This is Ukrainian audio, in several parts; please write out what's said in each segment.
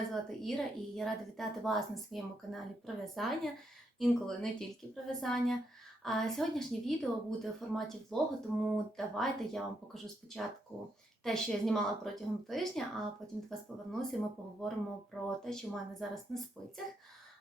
Мене звати Іра і я рада вітати вас на своєму каналі про в'язання, інколи не тільки про в'язання. А сьогоднішнє відео буде у форматі влогу, тому давайте я вам покажу спочатку те, що я знімала протягом тижня, а потім до вас повернуся і ми поговоримо про те, що в мене зараз на спицях,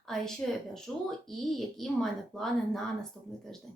а що я в'яжу і які в мене плани на наступний тиждень.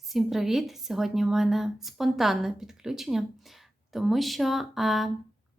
Всім привіт! Сьогодні в мене спонтанне підключення, тому що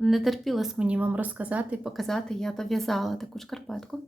не терпілось мені вам розказати і показати, я дов'язала таку шкарпетку.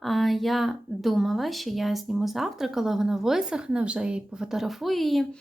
А я думала, що я зніму завтра, коли вона висохне, вже її пофотографую її.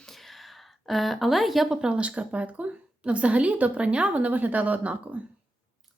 Е, Але я поправила шкарпетку. Ну, взагалі, до прання вона виглядала однаково.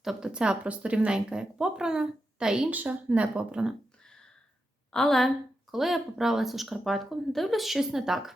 Тобто ця просто рівненька, як попрана, та інша не попрана. Але коли я поправила цю шкарпетку, дивлюсь, щось не так.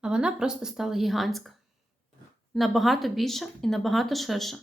А вона просто стала гігантська. Набагато більша і набагато ширша.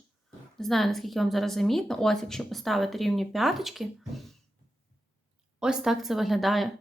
Не знаю, наскільки вам зараз замітно. Ось, якщо поставити рівні п'яточки, ось так це виглядає.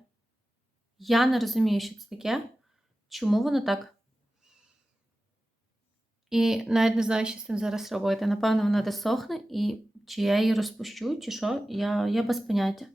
Я не розумію, що це таке, чому воно так. І навіть не знаю, що з цим зараз робити. Напевно, вона десь сохне, і чи я її розпущу, чи що, я, я без поняття.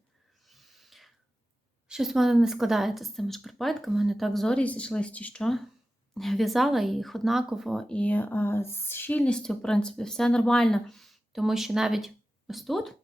Щось в мене не складається з цими шкарпетками, не так зорі зійшлись, чи що. В'язала їх однаково і а, з щільністю, в принципі, все нормально. Тому що навіть ось тут,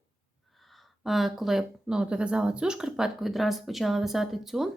а, коли я ну, дов'язала цю шкарпетку, відразу почала в'язати цю,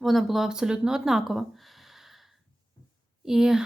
вона була абсолютно однакова. І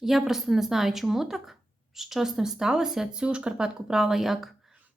я просто не знаю, чому так, що з цим сталося. Цю шкарпетку брала як,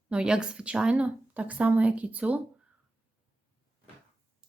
ну, як звичайно, так само, як і цю.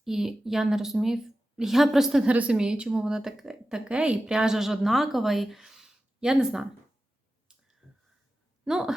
І я не розумію, я просто не розумію, чому воно таке, таке, і пряжа ж однакова, і я не знаю. Ну,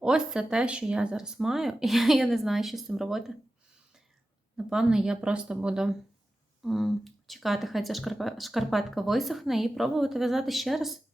ось це те, що я зараз маю, і я не знаю, що з цим робити. Напевно, я просто буду чекати, хай ця шкарпетка висохне і пробувати в'язати ще раз.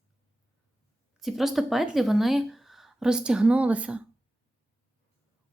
Ці просто петлі, вони розтягнулися.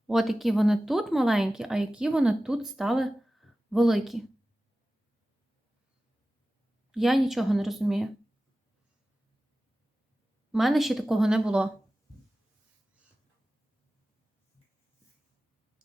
От які вони тут маленькі, а які вони тут стали великі. Я нічого не розумію. У мене ще такого не було.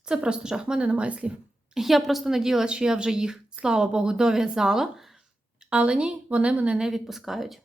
Це просто жах, в мене немає слів. Я просто надіялася, що я вже їх, слава Богу, дов'язала, але ні, вони мене не відпускають.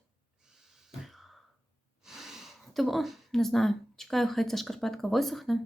Тому, не знаю, чекаю, хай ця шкарпетка висохне.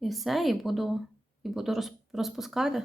І все, і буду, і буду розпускати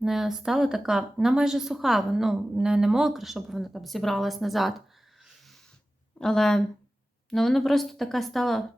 не стала така, вона майже суха, ну, не, не мокра, щоб вона там зібралась назад. Але ну, вона просто така стала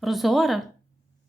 прозора.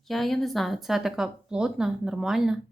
Я, я не знаю, ця така плотна, нормальна.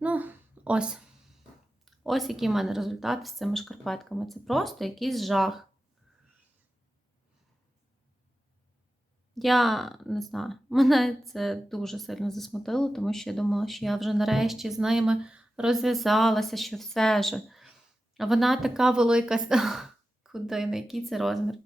Ну, ось. Ось який в мене результат з цими шкарпетками. Це просто якийсь жах. Я не знаю, мене це дуже сильно засмутило, тому що я думала, що я вже нарешті з ними розв'язалася, що все же. А вона така велика стала. Куди, на який це розмір?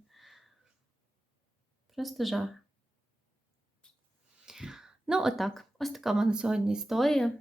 Просто жах. Ну, отак. Ось така в мене сьогодні історія.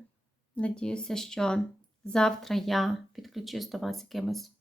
Надіюся, що завтра я підключусь до вас якимись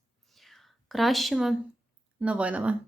кращими новинами.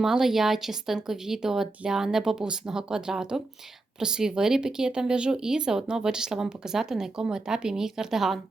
Знімала я частинку відео для небабусиного квадрату про свій виріб, який я там в'яжу, і заодно вирішила вам показати, на якому етапі мій кардиган.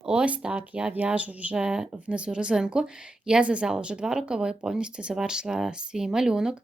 Ось так, я в'яжу вже внизу резинку. Я зв'язала вже два рукави, повністю завершила свій малюнок.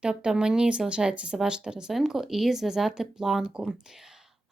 Тобто мені залишається завершити резинку і зв'язати планку.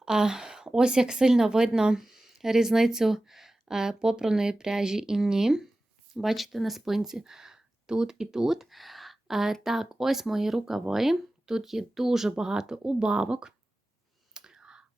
А, Ось як сильно видно різницю е, попраної пряжі і ні. Бачите на спинці тут і тут. Е, Так, ось мої рукави. Тут є дуже багато убавок.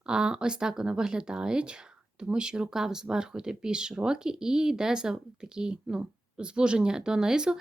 А, Ось так вони виглядають, тому що рукав зверху йде більш широкий і йде за такий, ну, звуження донизу.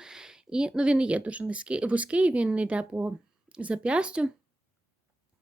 І ну, він не є дуже низький, вузький, він не йде по зап'ястю.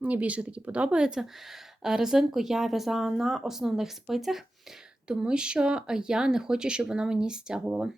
Мені більше такі подобається. Е, Резинку я в'язала на основних спицях, тому що я не хочу, щоб вона мені стягувала.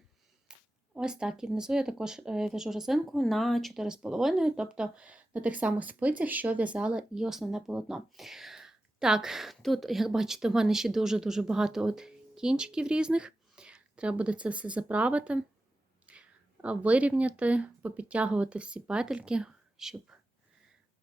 Ось так. І внизу я також е, в'яжу резинку на 4,5, тобто на тих самих спицях, що в'язала і основне полотно. Так, тут, як бачите, в мене ще дуже-дуже багато от кінчиків різних. Треба буде це все заправити, вирівняти, попідтягувати всі петельки, щоб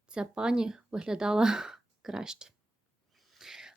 ця пані виглядала краще.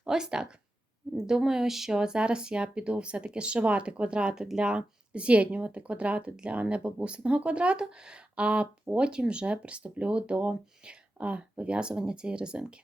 Ось так. Думаю, що зараз я піду все-таки зшивати квадрати для з'єднювати квадрати для небабусиного квадрату, а потім вже приступлю до а, вив'язування цієї резинки.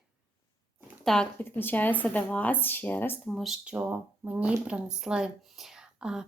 Так, підключаюся до вас ще раз, тому що мені принесли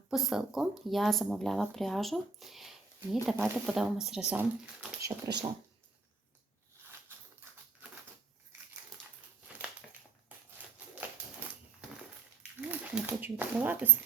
посилку. Я замовляла пряжу. І давайте подивимося разом, що прийшло. Ну, Не хочу відкриватися.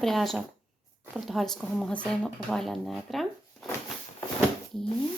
Пряжа португальського магазину Валя Негра. І.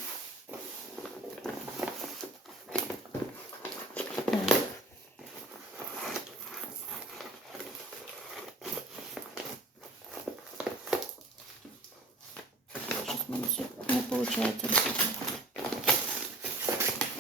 Щось ще не виходить розпочати.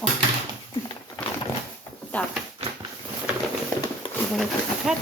О. Так. Великий пакет.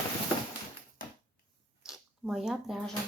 Моя пряжа.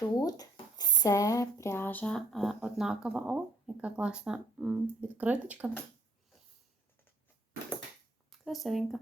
Тут все пряжа е, однакова. О, яка класна відкриточка. Красивенька.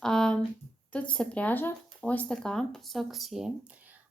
А, тут вся пряжа ось така Соксі.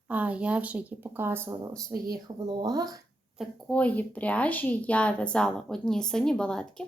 А я вже її показувала у своїх влогах. Такої пряжі я в'язала одні сині балетки.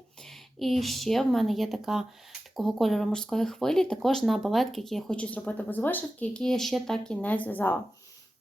І ще в мене є така такого кольору морської хвилі, також на балетки, які я хочу зробити без вишивки, які я ще так і не зв'язала.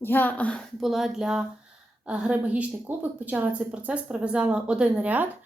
Я була для гри магічний кубик, почала цей процес, пров'язала один ряд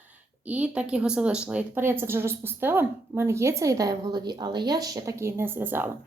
і так його залишила. І тепер я це вже розпустила. У мене є ця ідея в голові, але я ще так її не зв'язала.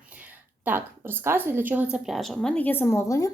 Так, розказую, для чого ця пряжа. У мене є замовлення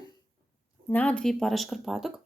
на дві пари шкарпеток.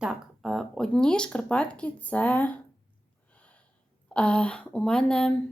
Так, е, одні шкарпетки це е, у мене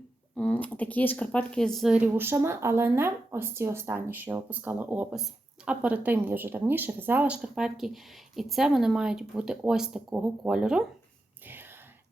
такі шкарпетки з рюшами, але не ось ці останні, що я опускала опис. А перед тим я вже давніше в'язала шкарпетки. І це вони мають бути ось такого кольору.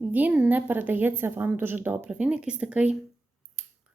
Він не передається вам дуже добре. Він якийсь такий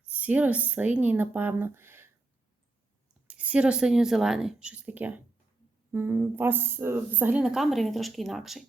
сіро-синій, напевно. Сіро-синьо-зелений, щось таке. У вас е, взагалі на камері він трошки інакший.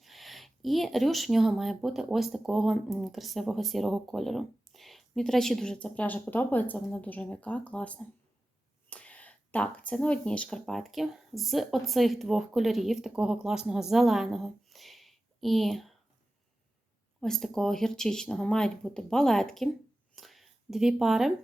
І рюш в нього має бути ось такого красивого сірого кольору. Мені, до речі, дуже ця пряжа подобається, вона дуже м'яка, класна. Так, це на одній шкарпетки. З оцих двох кольорів, такого класного зеленого і ось такого гірчичного, мають бути балетки, дві пари.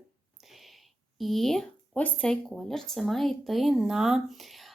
І ось цей колір це має йти на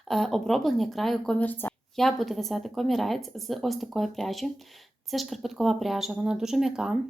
е, оброблення краю комірця. Я буду в'язати комірець з ось такої пряжі. Це шкарпеткова пряжа, вона дуже м'яка.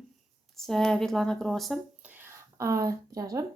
Це від Lana Grossa а, пряжа,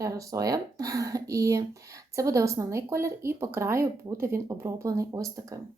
пряжа соя. І це буде основний колір, і по краю буде він оброблений ось таким.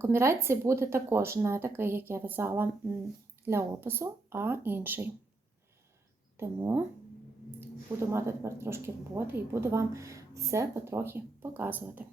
Комірець буде також не такий, як я в'язала для опису, а інший. Тому буду мати тепер трошки роботи і буду вам все потрохи показувати.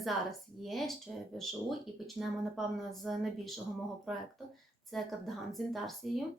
Зараз є, що я в'яжу, і почнемо, напевно, з найбільшого мого проєкту. Це кардиган з інтарсією.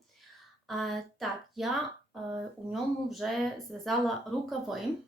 Так, я е, у ньому вже зв'язала рукави,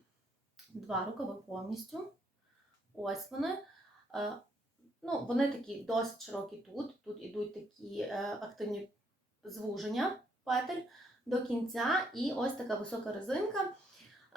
два рукави повністю. Ось вони. Е, ну, вони такі досить широкі тут. Тут ідуть такі е, активні звуження петель до кінця, і ось така висока резинка.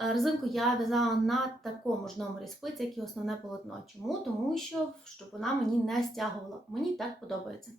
Е, Резинку я в'язала на такому ж номері спиць, як і основне полотно. Чому? Тому що щоб вона мені не стягувала. Мені так подобається.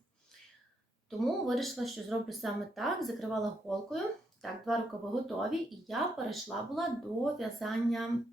Тому вирішила, що зроблю саме так, закривала голкою. Так, два рукави готові, і я перейшла була до в'язання,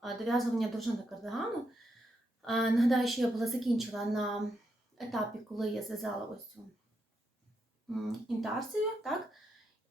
а, до в'язування довжини кардигану. Нагадаю, що я була закінчила на етапі, коли я зв'язала ось цю інтарсію, так?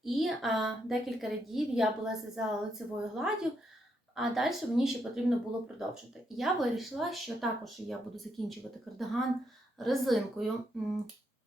І а, декілька рядів я була зв'язала лицевою гладдю, а далі мені ще потрібно було продовжити. І я вирішила, що також я буду закінчувати кардиган резинкою,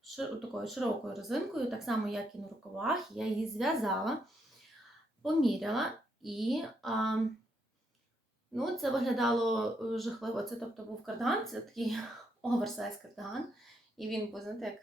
шир- такою широкою резинкою, так само, як і на рукавах. Я її зв'язала, поміряла і. А, Ну, це виглядало е, жахливо. Це тобто був кардиган, це такий оверсайз кардиган. І він був, знаєте, як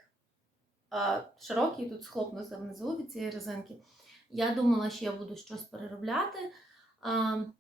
широкий, тут схлопнувся внизу від цієї резинки. Я думала, що я буду щось переробляти,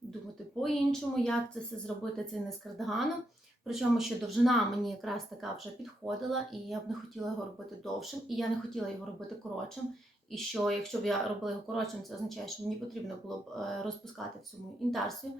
думати по-іншому, як це все зробити, цей не з кардигану. Причому, що довжина мені якраз така вже підходила, і я б не хотіла його робити довшим, і я не хотіла його робити коротшим. І що, якщо б я робила його коротшим, це означає, що мені потрібно було б е, розпускати всю мою інтарсію.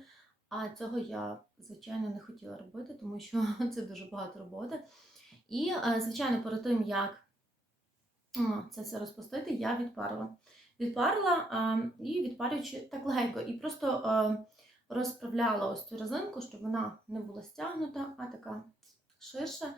А цього я, звичайно, не хотіла робити, тому що це дуже багато роботи. І, е, звичайно, перед тим, як це все розпустити, я відпарила. Відпарила і відпарюючи так легенько, і просто розправляла ось цю резинку, щоб вона не була стягнута, а така ширша.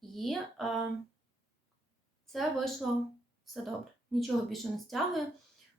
І це вийшло все добре. Нічого більше не стягує.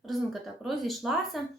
Резинка так розійшлася.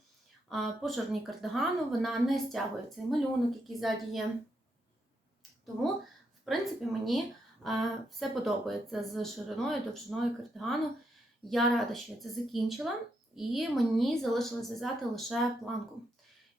По ширині кардигану вона не стягує цей малюнок, який ззаді є. Тому, в принципі, мені все подобається з шириною, довжиною кардигану. Я рада, що я це закінчила, і мені залишилось зв'язати лише планку.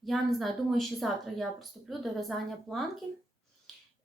Я не знаю, думаю, що завтра я приступлю до в'язання планки.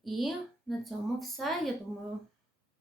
І на цьому все. Я думаю,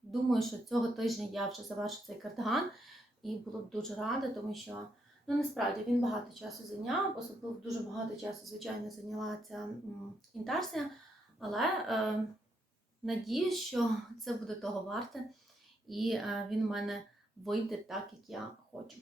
думаю, що цього тижня я вже завершу цей кардиган і була б дуже рада, тому що. Ну, насправді він багато часу зайняв, особливо дуже багато часу, звичайно, зайняла ця інтарсія, але е, надіюсь, що це буде того варте, і е, він в мене вийде так, як я хочу.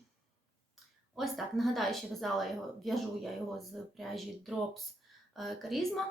Ось так. Нагадаю, що в'язала його, в'яжу я його з пряжі Drops е, Charisma.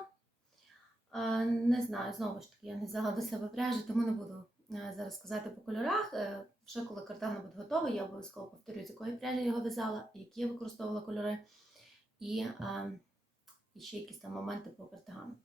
Е, не знаю, знову ж таки, я не взяла до себе пряжі, тому не буду зараз сказати по кольорах. Вже коли картина буде готова, я обов'язково повторю, з якої пряжі я його в'язала, які я використовувала кольори, і, і ще якісь там моменти по картигану.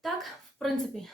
Так, в принципі,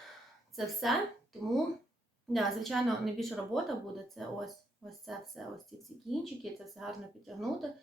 це все. Тому, да, звичайно, найбільша робота буде це ось, ось це все, ось ці всі кінчики, це все гарно підтягнути,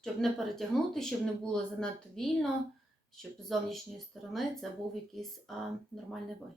щоб не перетягнути, щоб не було занадто вільно, щоб з зовнішньої сторони це був якийсь а, нормальний вигляд.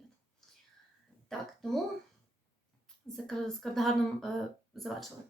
Так, тому з кар- з кардиганом е, завершили.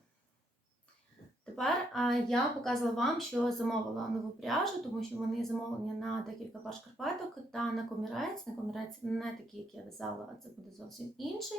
Тепер я показала вам, що замовила нову пряжу, тому що в мене є замовлення на декілька пар шкарпеток та на комірець. На комірець не такий, як я в'язала, а це буде зовсім інший.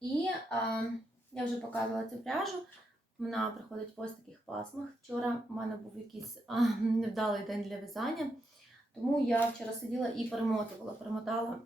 І а, я вже показувала цю пряжу. Вона приходить в ось таких пасмах. Вчора в мене був якийсь а, невдалий день для в'язання, тому я вчора сиділа і перемотувала. Перемотала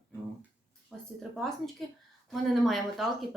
ось ці три пасмочки. У мене немає моталки,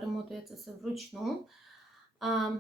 це все вручну. А,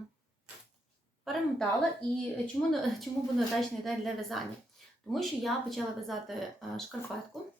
перемотала і чому, чому був неудачний день для в'язання? Тому що я почала в'язати е, шкарпетку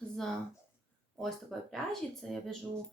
з ось такої пряжі. Це я в'яжу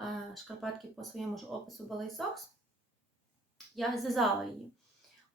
е, шкарпетки по своєму ж опису Ballet Socks. Я зв'язала її.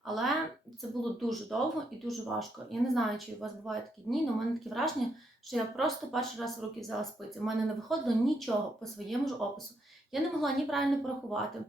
Але це було дуже довго і дуже важко. Я не знаю, чи у вас бувають такі дні, але у мене таке враження, що я просто перший раз в руки взяла спиці. У мене не виходило нічого по своєму ж опису. Я не могла ні правильно порахувати,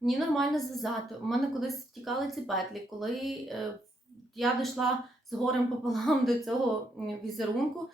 ні нормально зв'язати. У мене кудись втікали ці петлі. Коли е, я дійшла з горем пополам до цього візерунку,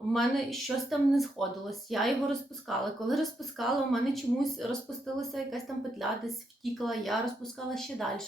у мене щось там не сходилось. Я його розпускала. Коли розпускала, у мене чомусь розпустилася якась там петля, десь втікла, я розпускала ще далі.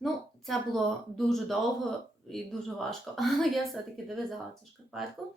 Ну, це було дуже довго і дуже важко, але я все-таки дов'язала цю шкарпетку.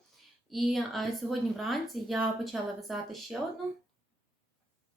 І а, сьогодні вранці я почала в'язати ще одну.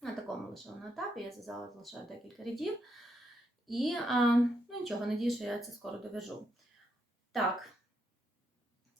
На такому лише на етапі я зв'язала лише декілька рядів. І а, ну нічого, надію, що я це скоро дов'яжу. Так.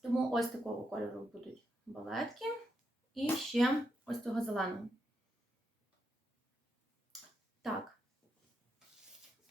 Тому ось такого кольору будуть балетки. І ще ось цього зеленого. Так.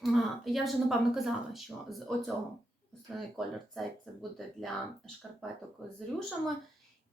А, я вже напевно казала, що з оцього основний колір цей це буде для шкарпеток з рюшами.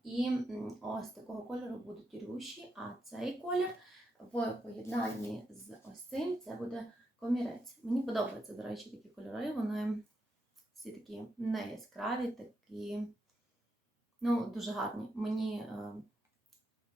І ось такого кольору будуть рюші, а цей колір в поєднанні з ось цим це буде комірець. Мені подобаються, до речі, такі кольори. Вони всі такі не яскраві, такі ну, дуже гарні. Мені е,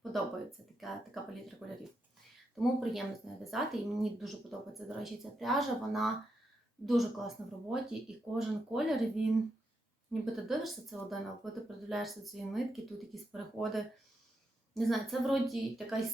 подобається така, така палітра кольорів. Тому приємно з нею в'язати, і мені дуже подобається, до речі, ця пряжа. Вона дуже класна в роботі, і кожен колір він. Ніби ти дивишся це один, а коли ти придивляєшся ці нитки, тут якісь переходи. Не знаю, це вроді такий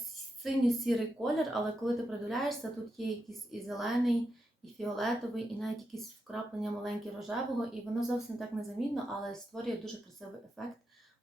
синьо-сірий колір, але коли ти придивляєшся, тут є якийсь і зелений, і фіолетовий, і навіть якісь вкраплення маленькі рожевого, і воно зовсім так незамінно, але створює дуже красивий ефект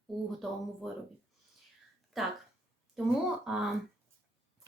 у готовому виробі. Так, тому а,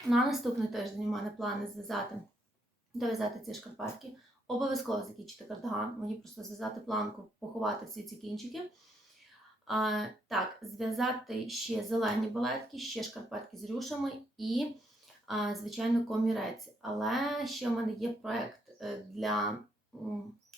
на наступний тиждень у мене плани зв'язати, дов'язати ці шкарпетки. Обов'язково закінчити кардиган. Мені просто зв'язати планку, поховати всі ці кінчики. А, так, зв'язати ще зелені балетки, ще шкарпетки з рюшами і, а, звичайно, комірець. Але ще в мене є проєкт е, для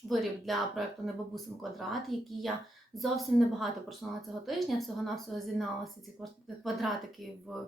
виріб для проєкту Небабусин квадрат, який я зовсім небагато просунула цього тижня. Всього-навсього з'єдналися ці квадратики в,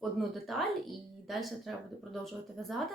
одну деталь, і далі треба буде продовжувати в'язати.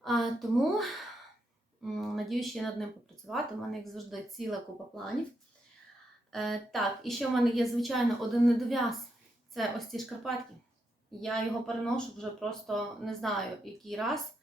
А, тому надіюсь, ще над ним попрацювати. У мене, як завжди, ціла купа планів. Е, так, і ще в мене є, звичайно, один недов'яз. Це ось ці шкарпетки. Я його переношу вже просто не знаю, який раз.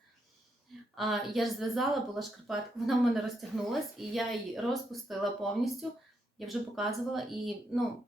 Я ж зв'язала була шкарпетку, вона в мене розтягнулась, і я її розпустила повністю. Я вже показувала, і ну,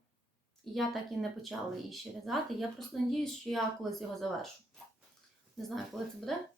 я так і не почала її ще в'язати. Я просто надіюсь, що я колись його завершу. Не знаю, коли це буде.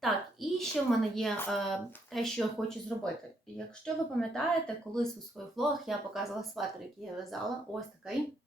Так, і ще в мене є е, те, що я хочу зробити. Якщо ви пам'ятаєте, колись у своїх влогах я показувала светр, який я в'язала. Ось такий.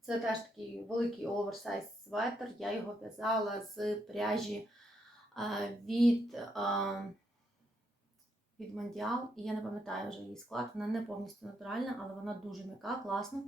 Це теж такий великий оверсайз светр. Я його в'язала з пряжі е, від, е, від Mondial. І я не пам'ятаю вже її склад. Вона не повністю натуральна, але вона дуже м'яка, класна.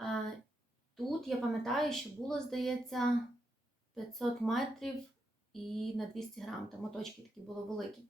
Е, тут я пам'ятаю, що було, здається, 500 метрів і на 200 грам, там моточки такі були великі.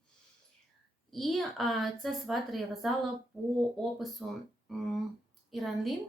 І а, це светр я в'язала по опису м, Ірен Лін.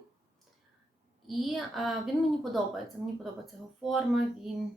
І а, він мені подобається. Мені подобається його форма, він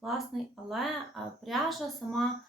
класний, але а, пряжа сама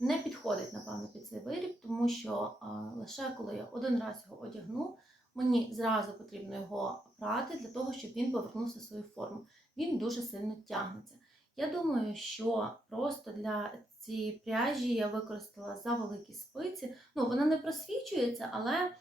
не підходить, напевно, під цей виріб, тому що а, лише коли я один раз його одягну, мені зразу потрібно його прати для того, щоб він повернувся в свою форму. Він дуже сильно тягнеться. Я думаю, що просто для цієї пряжі я використала за великі спиці. Ну, вона не просвічується, але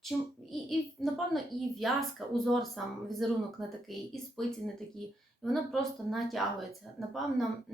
чим, і, і, напевно, і в'язка, узор сам, візерунок не такий, і спиці не такі. І вона просто натягується. Напевно,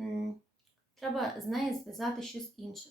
треба з неї зв'язати щось інше.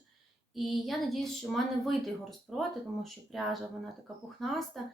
І я надіюсь, що в мене вийде його розпороти, тому що пряжа вона така пухнаста.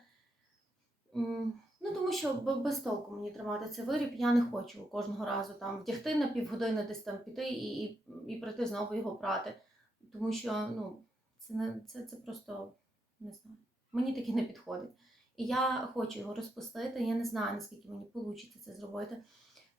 М, Ну, тому що без толку мені тримати цей виріб, я не хочу кожного разу там вдягти на півгодини, десь там піти і, і, і прийти знову його прати. Тому що ну, це, не, це, це просто не знаю. Мені таке не підходить. І я хочу його розпустити. Я не знаю, наскільки мені вийде це зробити.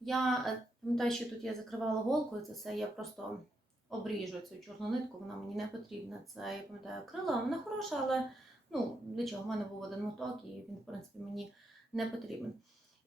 Я е, пам'ятаю, що тут я закривала голкою це все, я просто обріжу цю чорну нитку, вона мені не потрібна. Це я пам'ятаю крила, вона хороша, але ну, для чого? У мене був один моток, і він, в принципі, мені не потрібен.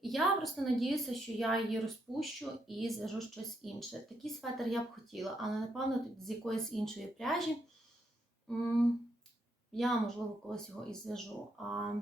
Я просто надіюся, що я її розпущу і зв'яжу щось інше. Такий светр я б хотіла, але напевно з якоїсь іншої пряжі. Я, можливо, колись його і зв'яжу. А,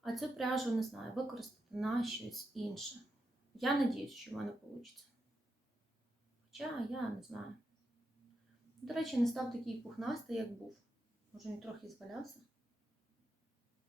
а цю пряжу не знаю, використати на щось інше. Я надіюсь, що в мене вийде. Хоча я не знаю. До речі, не став такий пухнастий, як був. Може, він трохи звалявся?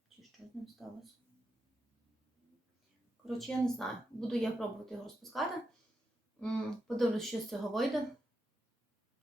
Чи що з ним сталося? Коротше, я не знаю. Буду я пробувати його розпускати. Подивлюсь, що з цього вийде.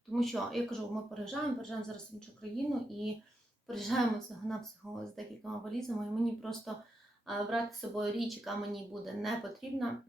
Тому що, я кажу, ми переїжджаємо, переїжджаємо зараз в іншу країну і переїжджаємо всього навсього з декількома валізами. І мені просто брати з собою річ, яка мені буде не потрібна,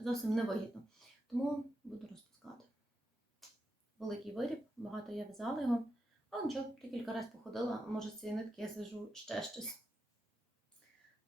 зовсім невигідно. Тому буду розпускати. Великий виріб, багато я в'язала його. Але нічого, декілька разів походила, може з цієї нитки я зв'яжу ще щось.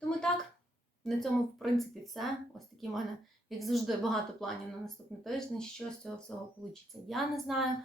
Тому так, на цьому, в принципі, все. Ось такі в мене Як завжди, багато планів на наступний тиждень. Що з цього всього вийде, я не знаю.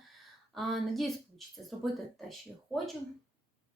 А, надіюсь, вийде зробити те, що я хочу.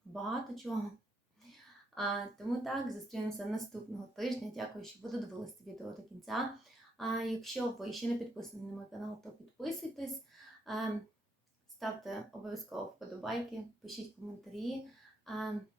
Багато чого. А, тому так, зустрінемося наступного тижня. Дякую, що ви додивилися відео до кінця. А якщо ви ще не підписані на мій канал, то підписуйтесь, ставте обов'язково вподобайки, пишіть коментарі.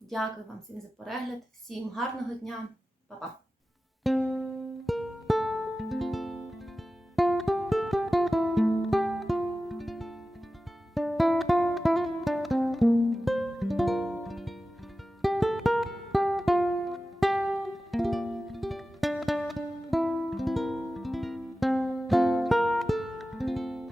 Дякую вам всім за перегляд, всім гарного дня, Па-па!